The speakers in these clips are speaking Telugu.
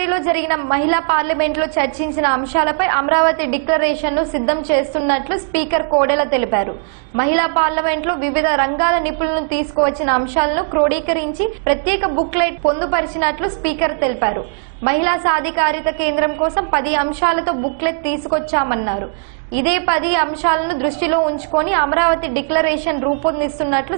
ఫిబ్రవరిలో జరిగిన మహిళా పార్లమెంట్లో చర్చించిన అంశాలపై అమరావతి డిక్లరేషన్ను సిద్ధం చేస్తున్నట్లు స్పీకర్ కోడెల తెలిపారు. మహిళా పార్లమెంట్లో వివిధ రంగాల నిపుణులను తీసుకువచ్చిన అంశాలను క్రోడీకరించి ప్రత్యేక బుక్లెట్ పొందుపరిచినట్లు స్పీకర్ తెలిపారు. మహిళా సాధికారిత కేంద్రం కోసం పది అంశాలతో బుక్లెట్ తీసుకొచ్చామన్నారు. ఇదే పది అంశాలను దృష్టిలో ఉంచుకొని అమరావతి డిక్లరేషన్ రూపొందిస్తున్నట్లు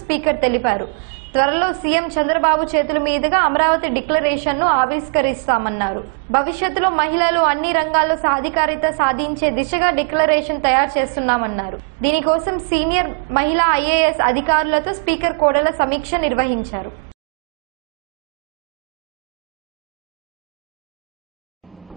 స్పీకర్ తెలిపారు. త్వరలో సీఎం చంద్రబాబు చేతుల మీదుగా అమరావతి డిక్లరేషన్ను ఆవిష్కరిస్తామన్నారు. భవిష్యత్తులో మహిళలు అన్ని రంగాల్లో సాధికారిత సాధించే దిశగా డిక్లరేషన్ తయారు చేస్తున్నామన్నారు. దీనికోసం సీనియర్ మహిళా ఐఏఎస్ అధికారులతో స్పీకర్ కోడల సమీక్ష నిర్వహించారు.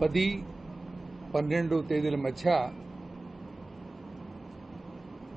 పది పన్నెండు తేదీల మధ్య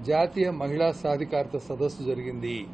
జాతీయ మహిళా సాధికారత సదస్సు జరిగింది.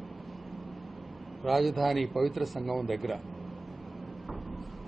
రాజధాని పవిత్ర సంగమం దగ్గర.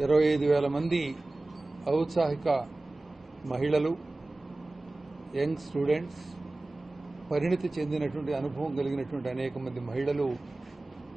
ఇరవై ఐదు వేల మంది ఔత్సాహిక మహిళలు యంగ్ స్టూడెంట్స్ పరిణితి చెందినటువంటి అనుభవం కలిగినటువంటి అనేక మంది మహిళలు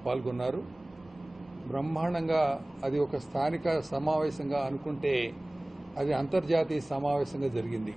పాల్గొన్నారు. బ్రహ్మాండంగా అది ఒక స్థానిక సమావేశంగా అనుకుంటే అది అంతర్జాతీయ సమావేశంగా జరిగింది.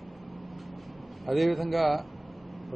అదేవిధంగా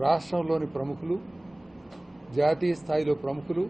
రాష్ట్రంలోని ప్రముఖులు జాతీయ స్థాయిలో ప్రముఖులు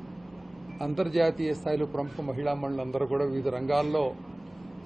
అంతర్జాతీయ స్థాయిలో ప్రముఖ మహిళా మండలందరూ కూడా వివిధ రంగాల్లో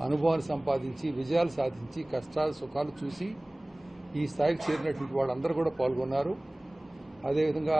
అనుభవాన్ని సంపాదించి విజయాలు సాధించి కష్టాలు సుఖాలు చూసి ఈ స్థాయికి చేరినటువంటి వాళ్ళందరూ కూడా పాల్గొన్నారు. అదేవిధంగా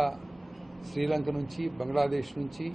శ్రీలంక నుంచి బంగ్లాదేశ్ నుంచి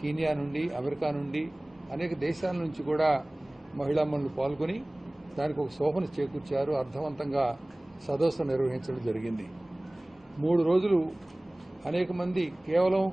కీనియా నుండి అమెరికా నుండి అనేక దేశాల నుంచి కూడా మహిళా మనులు పాల్గొని దానికి ఒక శోభను చేకూర్చారు. అర్థవంతంగా సదస్సు నిర్వహించడం జరిగింది. మూడు రోజులు అనేక మంది కేవలం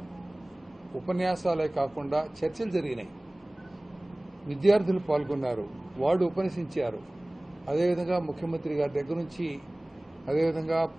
ఉపన్యాసాలే కాకుండా చర్చలు జరిగినాయి. విద్యార్థులు పాల్గొన్నారు వాళ్ళు ఉపన్యసించారు. అదేవిధంగా ముఖ్యమంత్రి గారి దగ్గర నుంచి అదేవిధంగా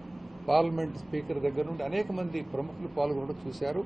పార్లమెంట్ స్పీకర్ దగ్గర నుండి అనేక మంది ప్రముఖులు పాల్గొనడం చూశారు.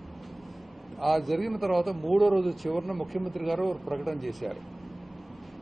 ఆ జరిగిన తర్వాత మూడో రోజు చివరిన ముఖ్యమంత్రి గారు ప్రకటన చేశారు.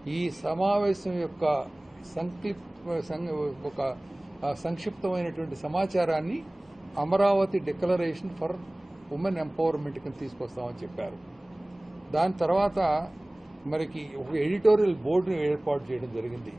ఈ సమావేశం యొక్క సంక్లిప్ సం- ఒక ఆ, సంక్షిప్తమైనటువంటి సమాచారాన్ని Amaravati declaration for women empowerment కింద తీసుకొస్తామని చెప్పారు. దాని తర్వాత మనకి ఒక ఎడిటోరియల్ బోర్డును ఏర్పాటు చేయడం జరిగింది.